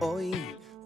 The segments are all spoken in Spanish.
Hoy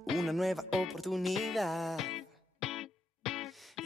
una nueva oportunidad.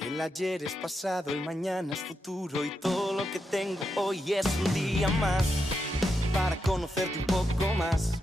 El ayer es pasado, el mañana es futuro y todo lo que tengo hoy es un día más para conocerte un poco más.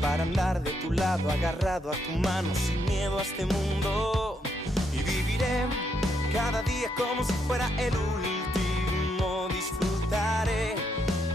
Para andar de tu lado agarrado a tu mano sin miedo a este mundo y viviré cada día como si fuera el último. Disfrutaré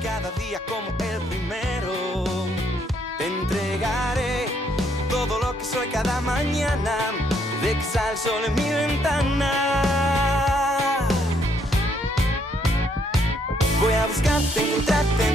cada día como el primero. Cada mañana. De el sol en mi ventana. Voy a buscarte, encontrarte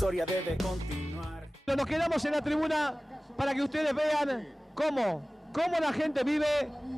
historia debe continuar. Nos quedamos en la tribuna para que ustedes vean cómo, cómo la gente vive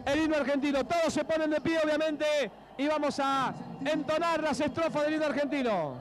el himno argentino. Todos se ponen de pie, obviamente, y vamos a entonar las estrofas del himno argentino.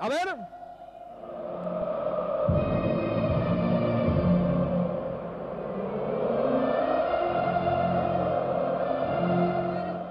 A ver.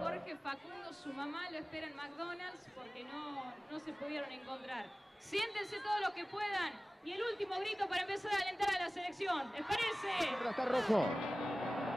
Jorge Facundo, su mamá lo espera en McDonald's porque no, no se pudieron encontrar. Siéntense todos los que puedan y el último grito para empezar a alentar a la selección. ¿Les parece? Rojo.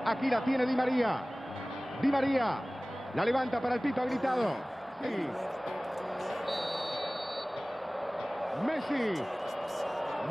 Aquí la tiene Di María. Di María. La levanta para el Pito, ha gritado. Sí. Messi.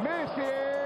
Messi.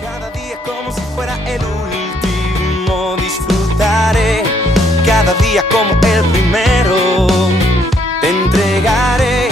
Cada día como si fuera el último. Disfrutaré cada día como el primero. Te entregaré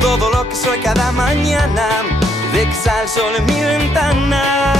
todo lo que soy cada mañana. De que sale el en mi ventana.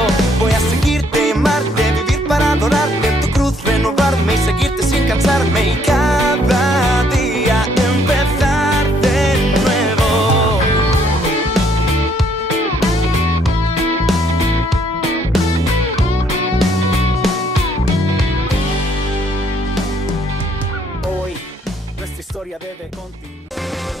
debe continuar.